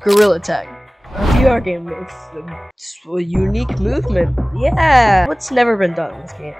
Gorilla Tag. A VR game with a unique movement. Yeah! What's never been done in this game?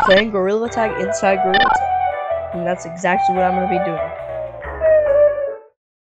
Playing Gorilla Tag inside Gorilla Tag. And that's exactly what I'm to be doing.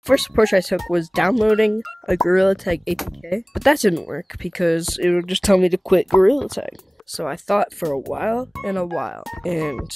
First approach I took was downloading a Gorilla Tag APK, but that didn't work because it would just tell me to quit Gorilla Tag. So I thought for a while and a while, and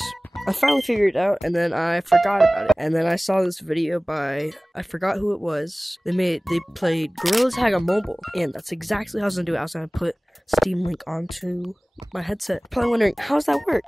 I finally figured it out, and then I forgot about it. And then I saw this video by I forgot who it was. They made they played Gorilla Tag on mobile, and that's exactly how I was gonna do it. I was gonna put Steam Link onto my headset. Probably wondering how does that work?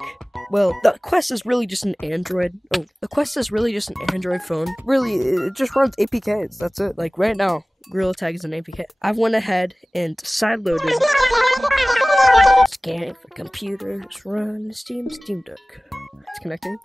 Well, the Quest is really just an Android. Oh, the Quest is really just an Android phone. Really, it just runs APKs. That's it. Like right now, Gorilla Tag is an APK. I've went ahead and sideloaded. Scanning for computers. Run Steam Steam Deck. It's connecting.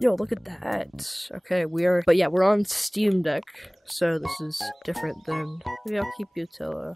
Yo, look at that. Okay, we are. But yeah, we're on Steam Deck, so this is different than. Maybe I'll keep you till. Uh,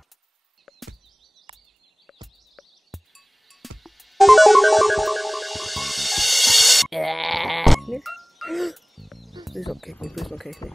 Please don't kick me, please don't kick me.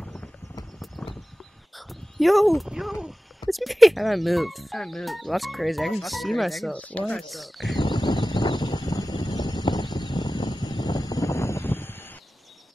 Yo! Yo! It's me! How do I move? I moved. Well, that's crazy. I can That's see crazy. I can myself. what?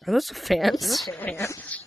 Are those fans? Fans.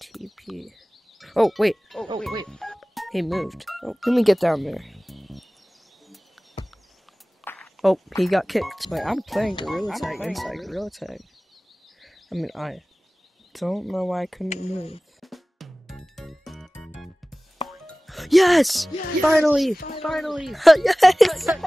TP. Oh, wait. Oh, wait, wait. He moved. Oh, let me get down there. Oh, he got kicked. Wait, I'm playing Gorilla Tag playing inside Gorilla- Tag. I mean, I don't know why I couldn't move. Yes! Finally! Finally. yes!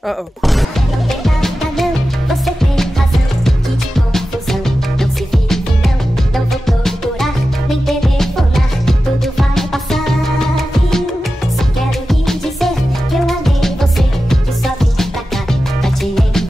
Uh oh.